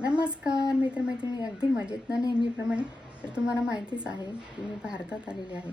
नमस्कार मित्रमैत्रिणी. अगदी मजेत ना नेहमीप्रमाणे तर तुम्हाला माहितीच आहे की मी भारतात आलेली आहे.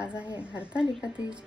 आज आहे हरतालिका तीज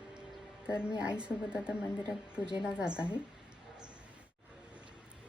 तर मी आईसोबत आता मंदिरात पूजेला जात आहे.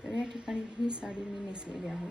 तर या ठिकाणी ही साडी मी नेसलेली आहे.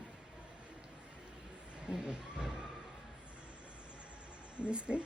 दिसते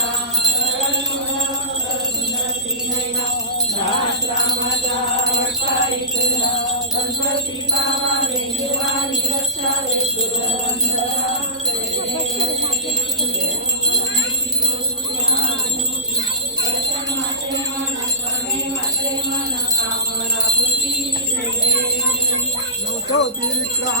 ಜ್ಯೋತಿರ್ಗ್ರಹ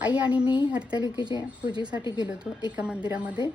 आई आणि मी हरतालिकेच्या पूजेसाठी गेलो होतो एका मंदिरामध्ये.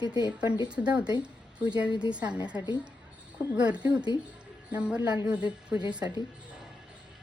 तिथे पंडितसुद्धा होते. पूजाविधी सांगण्यासाठी खूप गर्दी होती. नंबर लागले होते पूजेसाठी.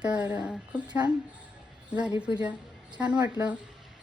तर खूप छान झाली पूजा. छान वाटलं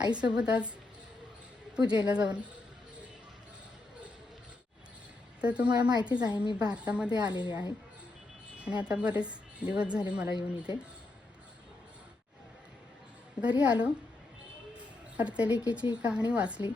आईसोबत आज पूजेला जाऊन. तर तुम्हाला माहितीच आहे मी भारतामध्ये आलेली आहे. आणि आता बरेच दिवस झाले मला येऊन इथे. घरी आलो. हर्तलिकेची कहाणी वाचली.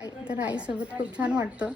आई तर आईसोबत खूप छान वाटतं.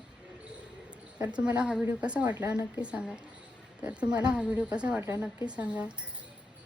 तर तुम्हाला हा व्हिडिओ कसा वाटला नक्की सांगा. तर तुम्हाला हा व्हिडिओ कसा वाटला नक्की सांगा.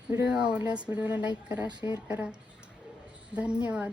व्हिडिओ आवडल्यास व्हिडिओला लाईक करा शेअर करा. धन्यवाद.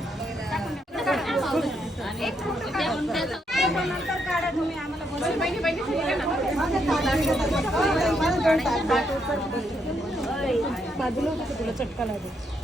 चटका लागेल.